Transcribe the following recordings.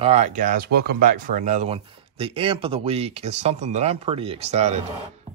All right, guys, welcome back for another one. The amp of the week is something that I'm pretty excited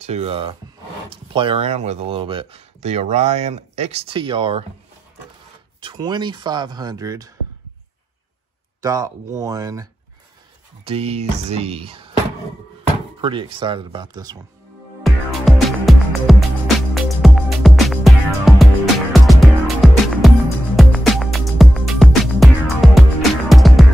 to uh, play around with a little bit. The Orion XTR 2500.1 DZ. Pretty excited about this one.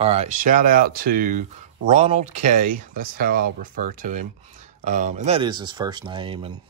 All right, shout out to Ronald K. That's how I'll refer to him. Um, and that is his first name and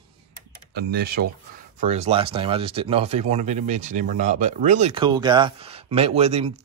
initial for his last name. I just didn't know if he wanted me to mention him or not. But really cool guy. Met with him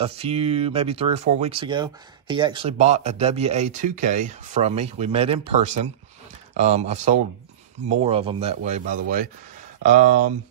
a few, maybe three or four weeks ago. He actually bought a WA2K from me. We met in person. Um, I've sold more of them that way, by the way. Um,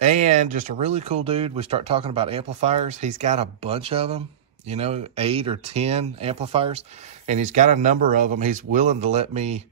and just a really cool dude. We start talking about amplifiers. He's got a bunch of them you know, eight or 10 amplifiers, and he's got a number of them. He's willing to let me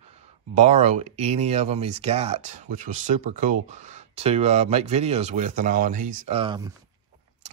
borrow any of them he's got, which was super cool to uh, make videos with and all. And he's, um,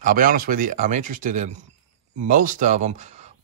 I'll be honest with you, I'm interested in most of them,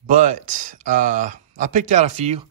but uh, I picked out a few.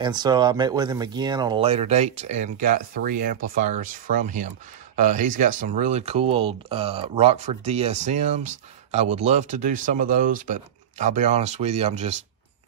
And so I met with him again on a later date and got three amplifiers from him. Uh, he's got some really cool old uh, Rockford DSMs. I would love to do some of those, but I'll be honest with you, I'm just,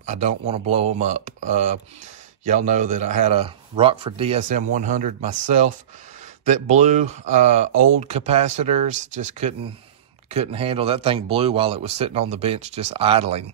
I don't want to blow them up. Uh, y'all know that I had a Rockford DSM 100 myself that blew. Uh, old capacitors just couldn't couldn't handle that thing. Blew while it was sitting on the bench, just idling.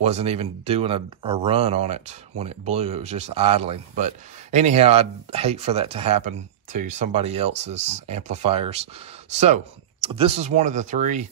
Wasn't even doing a, a run on it when it blew. It was just idling. But anyhow, I'd hate for that to happen to somebody else's amplifiers. So this is one of the three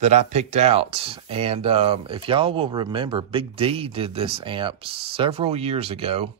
that I picked out. And um, if y'all will remember, Big D did this amp several years ago,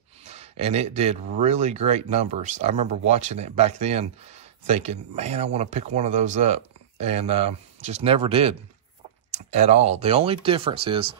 and it did really great numbers. I remember watching it back then, thinking, man, I want to pick one of those up, and uh, just never did at all. The only difference is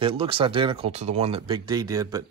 it looks identical to the one that Big D did, but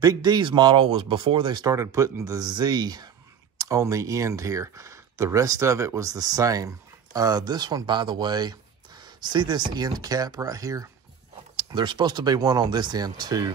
Big D's model was before they started putting the Z on the end here. The rest of it was the same. Uh, this one, by the way, See this end cap right here? There's supposed to be one on this end too.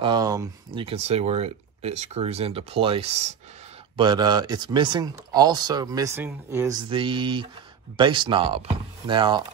Um, you can see where it, it screws into place, but uh, it's missing. Also missing is the bass knob. Now,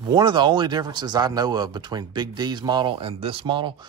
one of the only differences I know of between Big D's model and this model,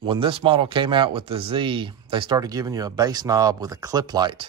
when this model came out with the Z, they started giving you a bass knob with a clip light.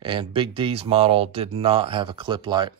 And Big D's model did not have a clip light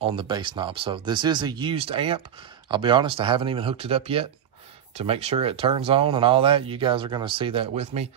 on the bass knob. So this is a used amp. I'll be honest, I haven't even hooked it up yet to make sure it turns on and all that. You guys are going to see that with me.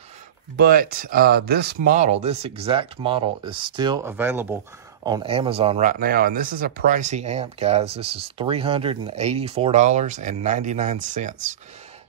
But uh, this model, this exact model is still available on Amazon right now. And this is a pricey amp, guys. This is $384.99.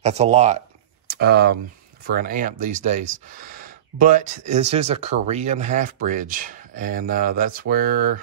That's a lot um, for an amp these days. But this is a Korean half bridge. And uh, that's where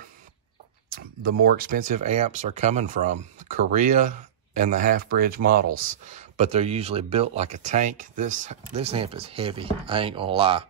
the more expensive amps are coming from Korea and the half bridge models, but they're usually built like a tank. This this amp is heavy. I ain't gonna lie,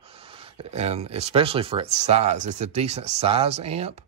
and especially for its size, it's a decent size amp,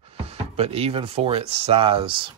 but even for its size,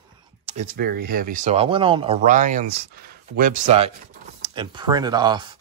it's very heavy. So I went on Orion's website and printed off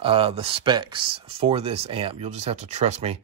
uh, the specs for this amp. You'll just have to trust me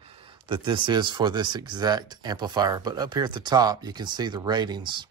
that this is for this exact amplifier. But up here at the top, you can see the ratings.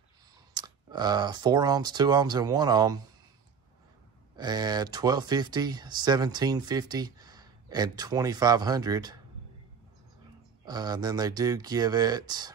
Uh, 4 ohms, 2 ohms, and 1 ohm. And 1250, 1750, and 2500. Uh, and then they do give it,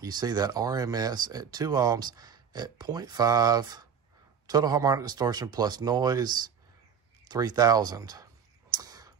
you see that RMS at 2 ohms at 0.5, total harmonic distortion plus noise, 3000.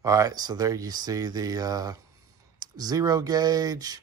All right, so there you see the uh, zero gauge.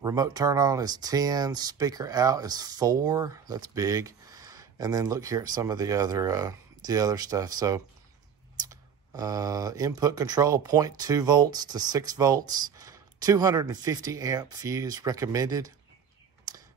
Remote turn on is 10. Speaker out is 4. That's big. And then look here at some of the other uh, the other stuff. So uh, input control 0.2 volts to 6 volts. 250 amp fuse recommended.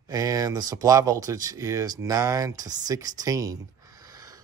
And the supply voltage is 9 to 16.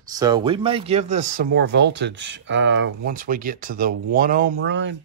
So we may give this some more voltage uh, once we get to the one ohm run.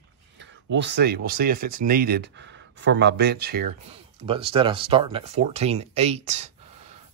We'll see. We'll see if it's needed for my bench here. But instead of starting at 14.8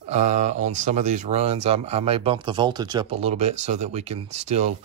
uh, on some of these runs, I'm, i may bump the voltage up a little bit so that we can still,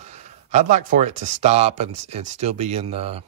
I'd like for it to stop and, and still be in the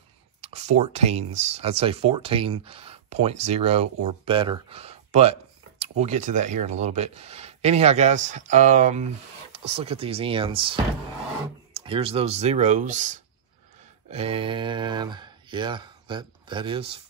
14s. I'd say 14.0 or better. But we'll get to that here in a little bit. Anyhow, guys, um, let's look at these ends. Here's those zeros. And yeah, that that is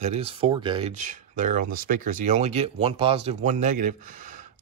that is four gauge there on the speakers. You only get one positive, one negative.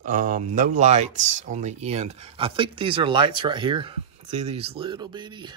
Um, no lights on the end. I think these are lights right here. See these little bitty?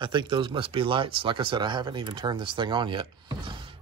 I think those must be lights. Like I said, I haven't even turned this thing on yet.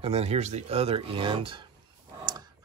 And then here's the other end.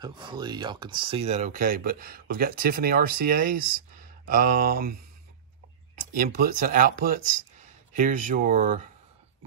Hopefully y'all can see that okay. But we've got Tiffany RCAs, um, inputs and outputs. Here's your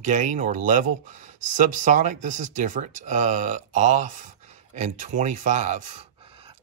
gain or level. Subsonic, this is different. Uh, off and 25.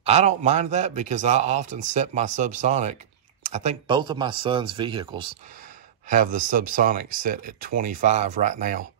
I don't mind that because I often set my subsonic. I think both of my son's vehicles have the subsonic set at 25 right now.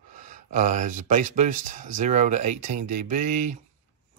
Uh, his bass boost, 0 to 18 dB.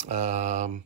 Um,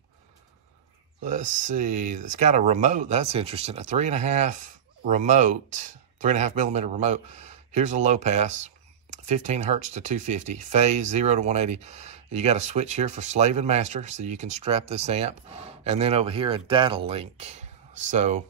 let's see. It's got a remote. That's interesting. A three and a half remote, three and a half millimeter remote. Here's a low pass, 15 hertz to 250, phase 0 to 180. You got a switch here for slave and master, so you can strap this amp. And then over here, a data link. So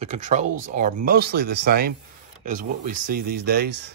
the controls are mostly the same as what we see these days.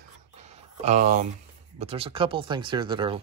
Um, but there's a couple of things here that are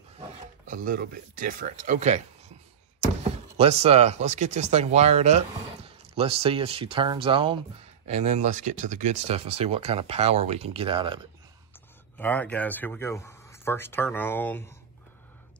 a little bit different. Okay, let's uh, let's get this thing wired up. Let's see if she turns on, and then let's get to the good stuff and see what kind of power we can get out of it. All right, guys, here we go. First turn on.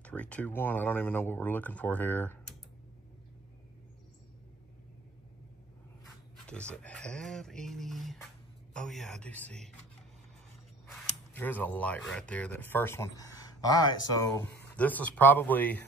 Three, two, one. I don't even know what we're looking for here. Does it have any? Oh yeah, I do see. There's a light right there, that first one. All right, so this is probably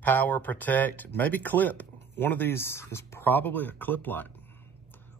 power, protect, maybe clip. One of these is probably a clip light.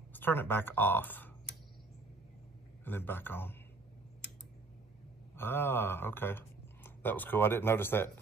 Let's turn it back off and then back on. Ah, okay. That was cool. I didn't notice that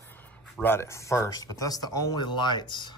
right at first, but that's the only lights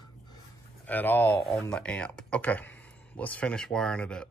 at all on the amp. Okay, let's finish wiring it up.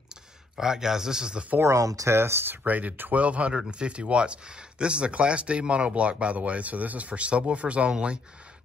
All right, guys, this is the 4 ohm test, rated 1250 watts. This is a Class D monoblock, by the way, so this is for subwoofers only.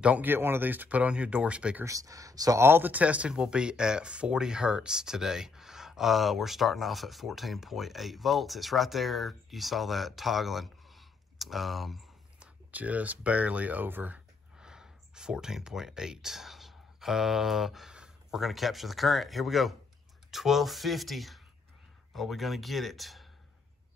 Don't get one of these to put on your door speakers. So all the testing will be at 40 hertz today. Uh, we're starting off at 14.8 volts. It's right there. You saw that toggling um, just barely over 14.8. Uh, we're going to capture the current. Here we go. 1250. Are we going to get it?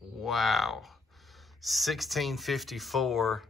Wow. 1654.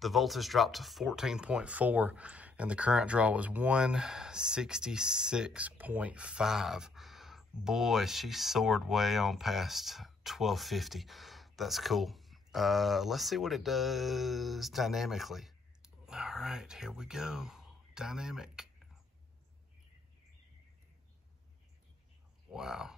The voltage dropped to 14.4 and the current draw was 166.5. Boy, she soared way on past 1250. That's cool. Uh, let's see what it does dynamically. All right, here we go. Dynamic. Wow.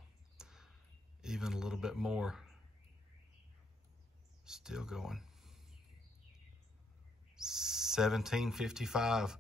Even a little bit more. Still going. 1755.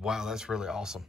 Wow, that's really awesome.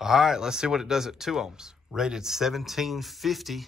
All right, let's see what it does at 2 ohms. Rated 1750,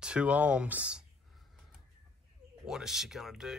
2 ohms. What is she to do?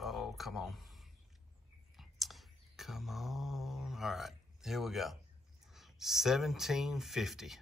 Oh, come on. Come on. All right, here we go. 1750.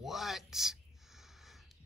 What?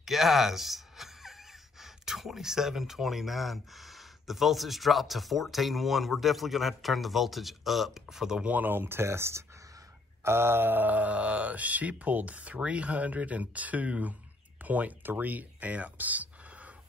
Guys, 2729. The voltage dropped to 14.1. We're definitely going to have to turn the voltage up for the 1 ohm test. Uh, she pulled 302.3 amps.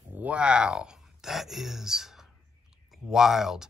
Wow, that is wild.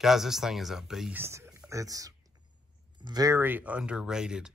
Guys, this thing is a beast. It's very underrated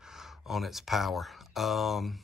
on its power. Um,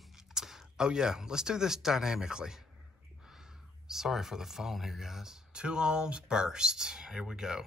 oh yeah, let's do this dynamically. Sorry for the phone here, guys. Two ohms burst. Here we go.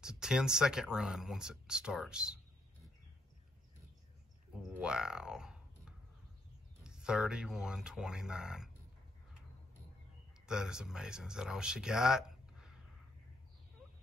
It's a 10 second run once it starts. Wow. 31.29. That is amazing. Is that all she got?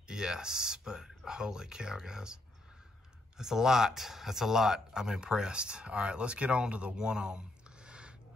Yes, but holy cow, guys. That's a lot. That's a lot. I'm impressed. All right, let's get on to the one ohm.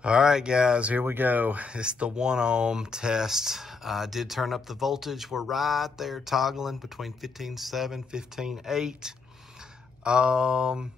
All right, guys, here we go. It's the one ohm test. I did turn up the voltage. We're right there toggling between 15.7, 15.8. Um,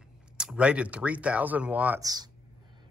rated 3,000 watts.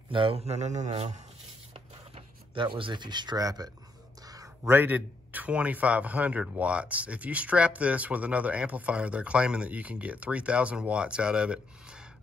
No, no, no, no, no. That was if you strap it. Rated 2,500 watts. If you strap this with another amplifier, they're claiming that you can get 3,000 watts out of it,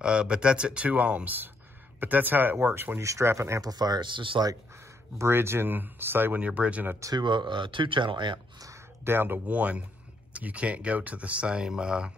uh, but that's at two ohms. But that's how it works when you strap an amplifier. It's just like bridging, say when you're bridging a two, uh, two channel amp down to one, you can't go to the same uh,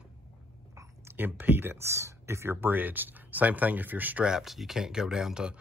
impedance if you're bridged. Same thing if you're strapped. You can't go down to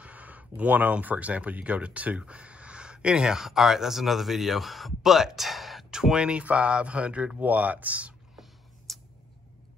one ohm, for example, you go to two. Anyhow, all right, that's another video. But 2,500 watts.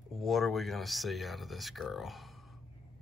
What are we gonna see out of this girl?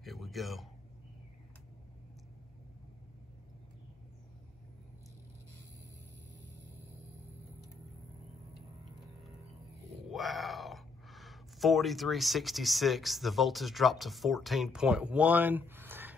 Here we go. Wow. 4366. The voltage dropped to 14.1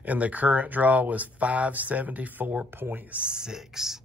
and the current draw was 574.6.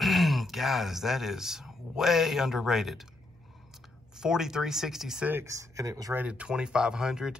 Guys, that is way underrated. 4366 and it was rated 2500.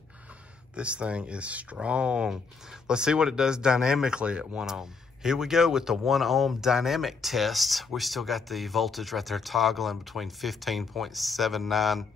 This thing is strong. Let's see what it does dynamically at one ohm. Here we go with the one ohm dynamic test. We still got the voltage right there toggling between 15.79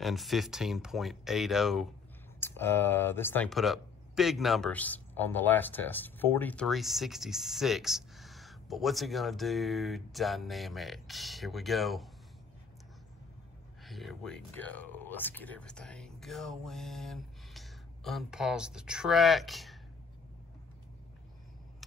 and 15.80. Uh, this thing put up big numbers on the last test, 4366. But what's it gonna do dynamic? Here we go. Here we go. Let's get everything going. Unpause the track.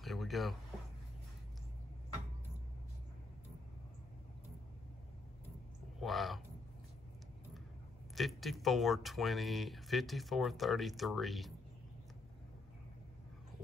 Here we go. Wow. 5420, 5433.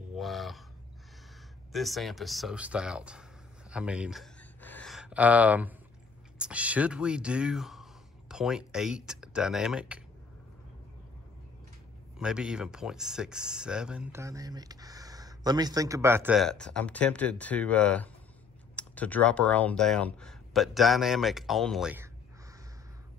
Wow. This amp is so stout. I mean, um, should we do 0.8 dynamic? Maybe even 0.67 dynamic? Let me think about that. I'm tempted to uh, to drop her on down, but dynamic only.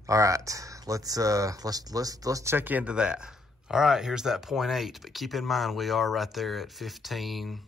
All right, let's uh, let's let's let's check into that. All right, here's that 0.8, but keep in mind we are right there at 15,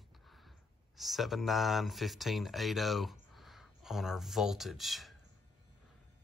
7.9, 15.80 on our voltage.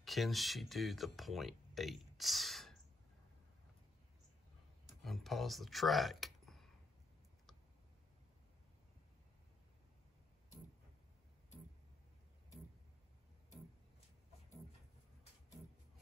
Can she do the 0.8? Unpause the track.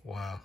Wow.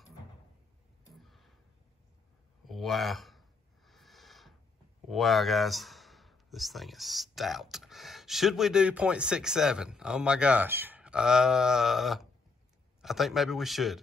Wow. Wow, guys. This thing is stout. Should we do 0.67? Oh my gosh. Uh, I think maybe we should.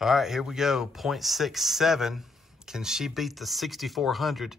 All right, here we go. 0.67. Can she beat the 6400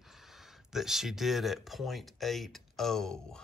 that she did at 0.80?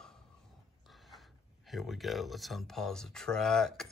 Here we go. Let's unpause the track.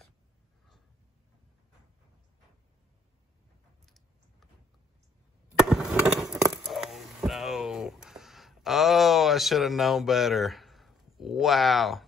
Oh, I should have known better. Wow.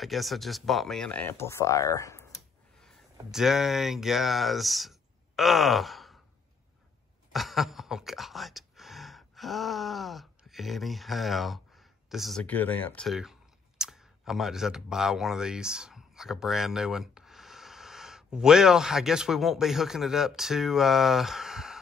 I guess I just bought me an amplifier. Dang, guys. Ugh. Oh, God. Ah. Anyhow, this is a good amp, too. I might just have to buy one of these, like a brand new one. Well, I guess we won't be hooking it up to uh,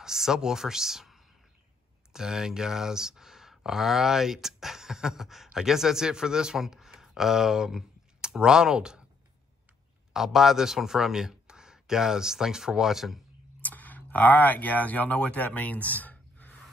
subwoofers. Dang, guys. All right. I guess that's it for this one. Um, Ronald, I'll buy this one from you. Guys, thanks for watching. All right, guys, y'all know what that means.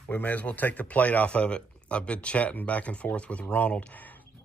We may as well take the plate off of it. I've been chatting back and forth with Ronald.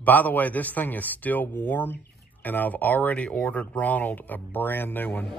By the way, this thing is still warm and I've already ordered Ronald a brand new one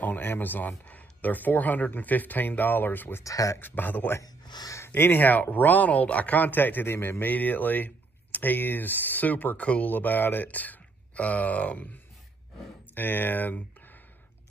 on Amazon. They're $415 with tax, by the way. Anyhow, Ronald, I contacted him immediately. He's super cool about it. Um, and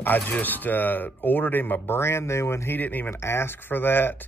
I just uh, ordered him a brand new one. He didn't even ask for that.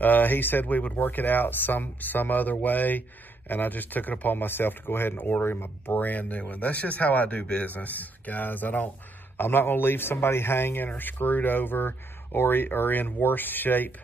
Uh, he said we would work it out some some other way. And I just took it upon myself to go ahead and order him a brand new one. That's just how I do business, guys. I don't, I'm not going to leave somebody hanging or screwed over or, or in worse shape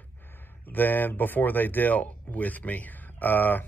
than before they dealt with me. Uh,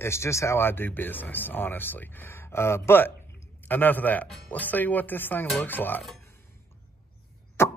it's just how I do business, honestly. Uh, but enough of that. Let's see what this thing looks like. All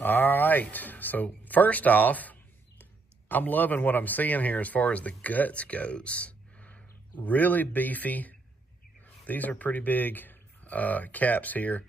right. So first off, I'm loving what I'm seeing here as far as the guts goes. Really beefy. These are pretty big uh, caps here.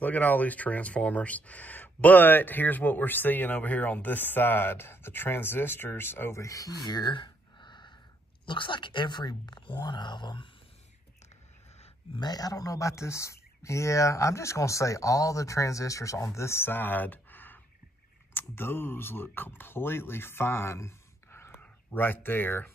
Look at all these transformers. But here's what we're seeing over here on this side. The transistors over here. Looks like every one of them. May, I don't know about this. Yeah, I'm just going to say all the transistors on this side those look completely fine right there.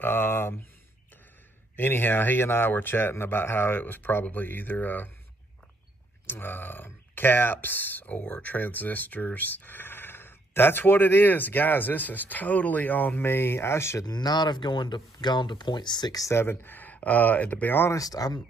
Um, anyhow, he and I were chatting about how it was probably either a, uh, caps or transistors. That's what it is, guys. This is totally on me. I should not have gone to gone to 0.67. Uh, and to be honest, I'm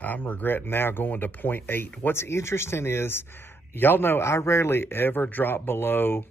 I'm regretting now going to 0.8. What's interesting is y'all know I rarely ever drop below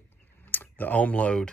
the ohm load,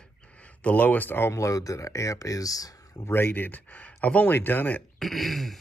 the lowest ohm load that an amp is rated. I've only done it,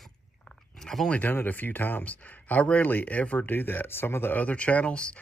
I've only done it a few times. I rarely ever do that. Some of the other channels,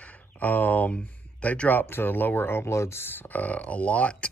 um, they drop to lower ohm loads uh, a lot.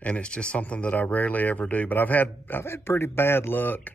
And it's just something that I rarely ever do. But I've had I've had pretty bad luck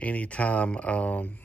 anytime um,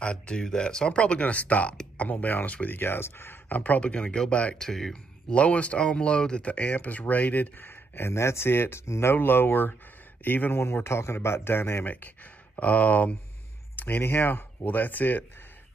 I do that. So I'm probably going to stop. I'm going to be honest with you guys. I'm probably going to go back to lowest ohm load that the amp is rated, and that's it. No lower, even when we're talking about dynamic. Um, anyhow, well, that's it.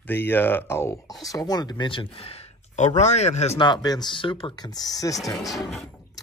The uh, Oh, also, I wanted to mention, Orion has not been super consistent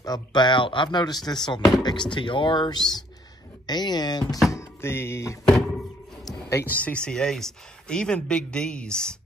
about, I've noticed this on the XTRs and the HCCAs, even Big D's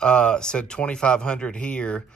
uh, said 2,500 here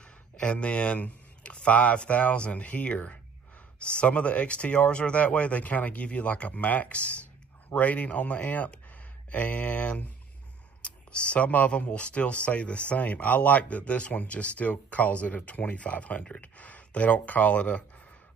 and then 5,000 here. Some of the XTRs are that way. They kind of give you like a max rating on the amp and some of them will still say the same. I like that this one just still calls it a 2,500. They don't call it a,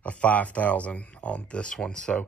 a 5,000 on this one. So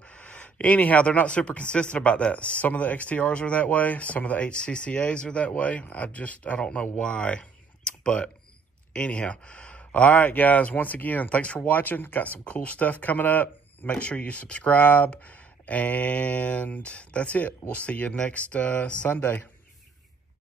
Anyhow, they're not super consistent about that. Some of the XTRs are that way. Some of the HCCAs are that way. I just, I don't know why. But anyhow. All right, guys. Once again, thanks for watching. Got some cool stuff coming up. Make sure you subscribe. And that's it. We'll see you next uh, Sunday.